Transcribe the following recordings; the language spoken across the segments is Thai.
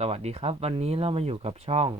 สวัสดีครับ วันนี้เรามาอยู่กับช่อง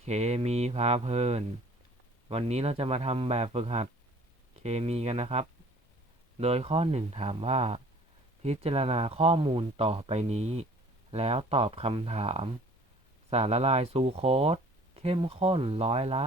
เคมีพาเพลิน วันนี้เราจะมาทำแบบฝึกหัดเคมีกันนะครับ โดยข้อหนึ่งถามว่า พิจารณาข้อมูลต่อไปนี้ แล้วตอบคำถาม สารละลายซูโคสเข้มข้นร้อยละ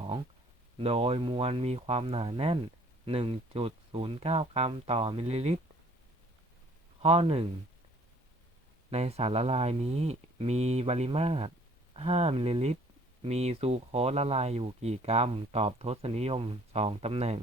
3.42 โดยมวลมีความหนาแน่น 1.09 กรัมต่อมิลลิลิตร ข้อ 1 ในสารละลายนี้มีปริมาตร 5 มิลลิลิตร มีซูโคสละลายอยู่กี่กรัม ตอบทศนิยม 2 ตำแหน่ง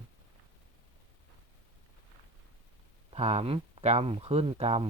ถามกรัมขึ้นกรัม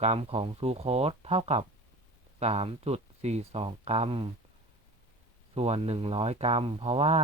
กรัมของซูโคสเท่ากับ 3.42 กรัม ส่วน 100 กรัม เพราะว่า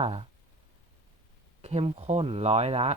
เข้มข้นร้อยละ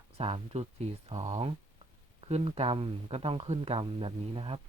3.42 ขึ้นกรัมก็ต้องขึ้นกรัมแบบนี้นะครับ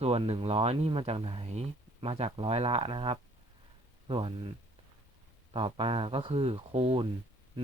ส่วน 100 นี่มาจากไหน มาจากร้อยละนะครับ ส่วนต่อมาก็คือ คูณ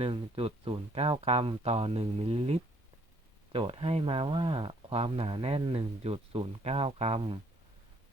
1.09 กรัมต่อ 1 มิลลิลิตร โจทย์ให้มาว่าความหนาแน่น 1.09 กรัม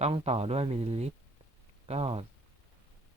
ต้องต่อด้วยมิลลิลิตร ก็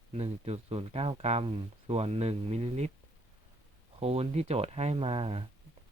1.09 กรัม ส่วน 1 มิลลิลิตร คูณที่โจทย์ให้มา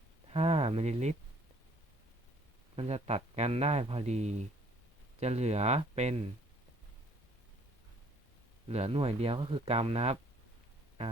5 มิลลิลิตร มันจะตัดกันได้พอดี จะเหลือเป็น เหลือหน่วยเดียวก็คือกรัมนะครับ อ่า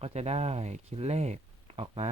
ก็จะได้คิดเลขออกมา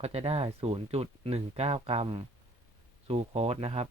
ก็จะได้ 0.19 กรัมซูโคสนะครับ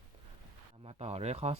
มาต่อด้วยข้อ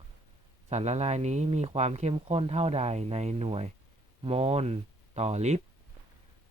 2 สารละลายนี้มีความเข้มข้นเท่าใดในหน่วย โมลต่อลิตร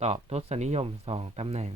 ตอบทศนิยม 2 ตำแหน่ง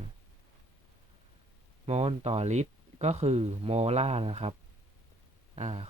โมลต่อลิตรก็คือโมลาร์นะครับ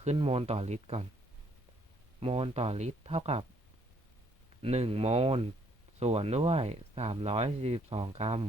ขึ้นโมลต่อลิตรก่อน โมลต่อลิตรเท่ากับ 1 โมล ส่วนด้วย 342 กรัม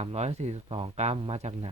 342 กรัมมาจากไหน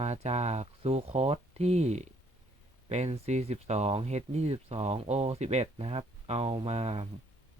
มาจากซูโคสที่เป็น 42 H22 O11 นะครับ เอามา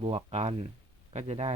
บวกกัน ก็จะได้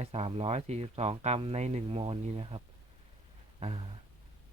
342 กรัมใน 1 โมลนี้นะครับอ่า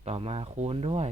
ต่อมาคูณด้วย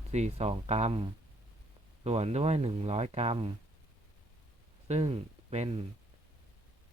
3.42 กรัม ส่วนด้วย 100 กรัม ซึ่งเป็น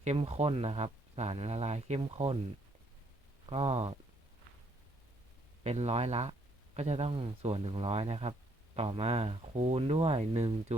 เข้มข้นนะครับ สารละลายเข้มข้น ก็ เป็นร้อยละ ก็จะต้องส่วน 100 นะครับ ต่อมาคูณด้วย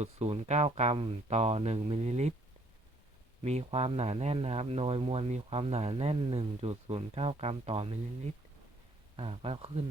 1.09 กรัมต่อ 1 มิลลิลิตร มีความหนาแน่นนะครับ โดยมวลมีความหนาแน่น 1.09 กรัมต่อมิลลิลิตร อ่า ก็ขึ้น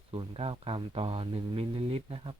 1.09 กรัมต่อ 1 มิลลิลิตรนะครับ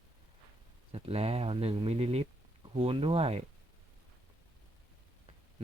ร็จแล้ว1มิลลิลิตรคูณด้วย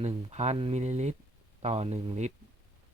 1,000มิลลิลิตรต่อ1ลิตร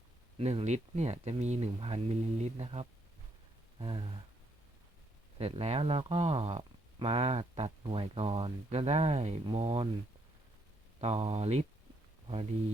1ลิตรเนี่ยจะมี1,000มิลลิลิตรนะครับอ่าเสร็จแล้วเราก็มาตัดหน่วยก่อนก็ได้โมลต่อลิตรพอดี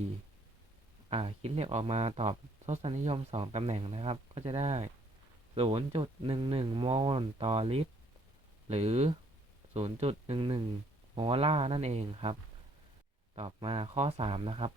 อ่า คิดเลขออกมาตอบทศนิยม 2 ตำแหน่งนะครับ ก็จะได้ 0.11 โมลต่อลิตร หรือ 0.11 โมลาร์นั่นเองครับ ตอบมาข้อ 3 นะครับ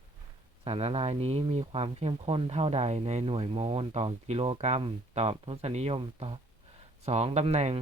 สารละลายนี้มีความเข้มข้นเท่าใดในหน่วยโมลต่อกิโลกรัม ตอบทศนิยมต่อ2ตำแหน่ง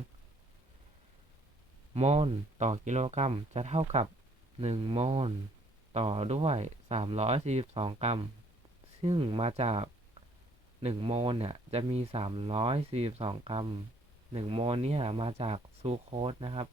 โมลต่อกิโลกรัมจะเท่ากับ 1 โมลต่อด้วย 342 กรัม ซึ่งมาจาก 1 โมลเนี่ยจะมี 342 กรัม 1 โมลเนี่ยมาจากซูโคสนะครับ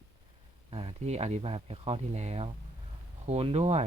ที่อธิบายไปข้อที่แล้ว คูณด้วย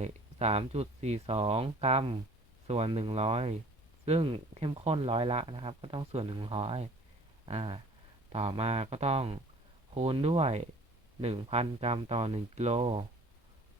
3.42 กรัม ส่วน 100 ซึ่งเข้มข้นร้อยละนะครับ ก็ต้องส่วน 100อ่าต่อมาก็ต้องคูณด้วย 1,000 กรัมต่อ 1 กิโล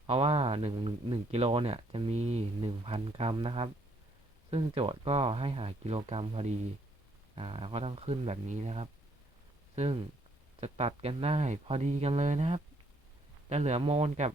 เพราะว่า 1 1กิโลเนี่ยจะมี 1,000 กรัมนะครับ ซึ่งโจทย์ก็ให้หากิโลกรัมพอดีอ่าก็ต้องขึ้นแบบนี้นะครับ ซึ่งจะตัดกันได้พอดีกันเลยนะครับ จะเหลือโมลกับ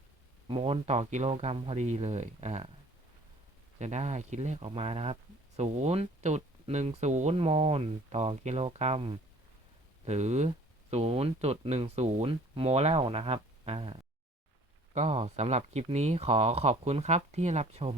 โมลต่อกิโลกรัมพอดีเลย อ่า จะได้คิดเลขออกมานะครับ 0.10 โมลต่อกิโลกรัม หรือ 0.10 โมลแล้วนะครับ อ่า ก็สำหรับคลิปนี้ขอขอบคุณครับที่รับชม